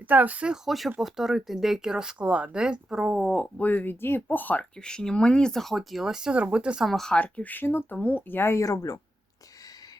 Вітаю всіх! Хочу повторити деякі розклади про бойові дії по Харківщині. Мені захотілося зробити саме Харківщину, тому я її роблю.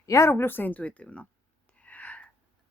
Я роблю все інтуїтивно.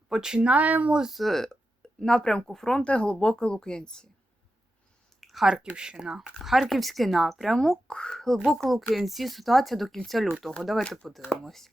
Починаємо з напрямку фронту Глибоке Лук'янці. Харківщина. Харківський напрямок. Глибоке Лук'янці. Ситуація до кінця лютого. Давайте подивимось.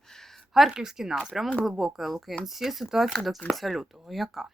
Харківський напрямок, Глибоке Лук'янці. Ситуація до кінця лютого. Яка?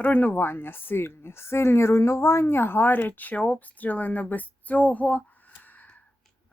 Руйнування сильні. Сильні руйнування, гарячі обстріли, не без цього.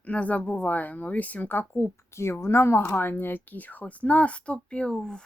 Не забуваємо. Вісімка кубків, намагання якихось наступів,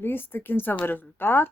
лізти, кінцевий результат.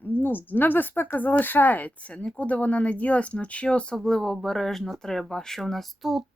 Ну, небезпека залишається. Нікуди вона не ділась, вночі особливо обережно треба, що в нас тут.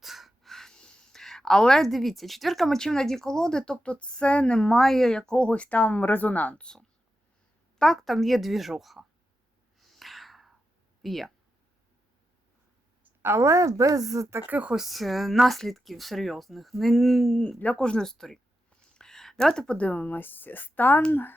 Але дивіться, четвірка мечів на дні колоди, тобто це не має якогось там резонансу. Так, там є двіжуха. Є. Але без таких ось е, наслідків серйозних не для кожної сторін. Давайте подивимось стан,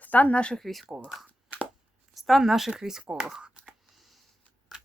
стан наших військових. Стан наших військових.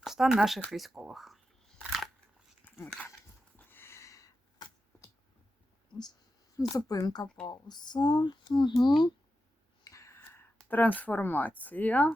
Стан наших військових. Зупинка, пауза. Угу. Трансформація.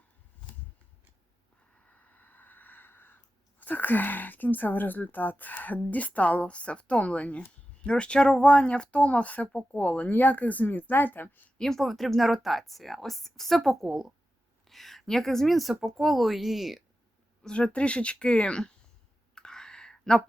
Такий кінцевий результат. Дістало все, втомлені. Розчарування, втома, все по колу. Ніяких змін. Знаєте, їм потрібна ротація. Ось все по колу. Ніяких змін, все по колу і вже трішечки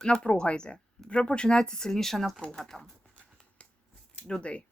напруга йде. Вже починається сильніша напруга там людей.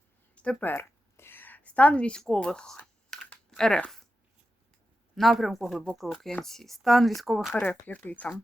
Тепер стан військових РФ. Напрямку глибоко Лук'янці. Стан військових РФ, який там?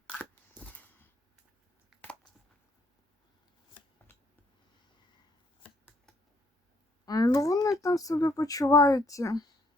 Ну, вони там себе почувають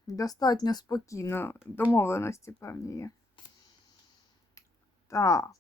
достатньо спокійно. Домовленості певні є. Так.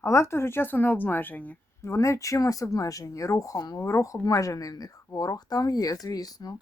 Але в той же час вони обмежені. Вони чимось обмежені, рухом. Рух обмежений в них. Ворог там є, звісно.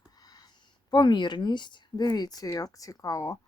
Помірність. Дивіться, як цікаво.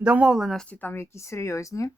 Домовленості там якісь серйозні.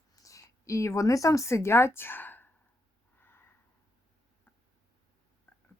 І вони там сидять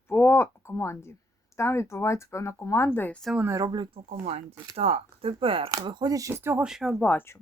по команді. Там відбувається певна команда, і все вони роблять по команді. Так, тепер, виходячи з того, що я бачу,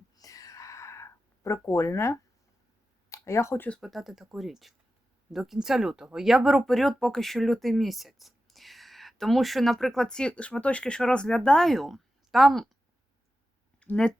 прикольне. А я хочу спитати таку річ. До кінця лютого. Я беру період поки що лютий місяць. Тому що, наприклад, ці шматочки, що розглядаю, там не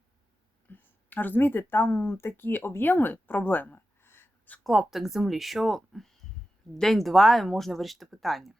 розумієте, там такі об'єми, проблеми, клаптик землі, що день-два можна вирішити питання.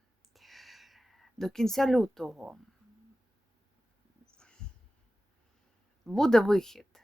До кінця лютого буде вихід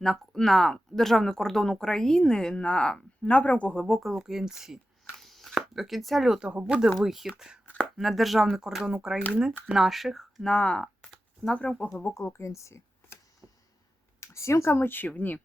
на, на державний кордон України на напрямку Глибоке Лук'янці. До кінця лютого буде вихід на державний кордон України наших на напрямку Глибоке Лук'янці. Сімка мечів, ні.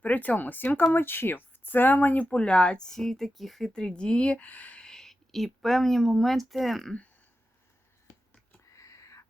При цьому сімка мечів це маніпуляції, такі хитрі дії і певні моменти.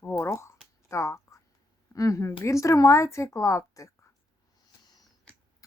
Ворог. Так. Угу. Він тримає цей клаптик.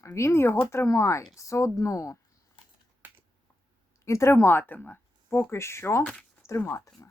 Він його тримає все одно. І триматиме. Поки що триматиме.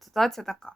Ситуація така.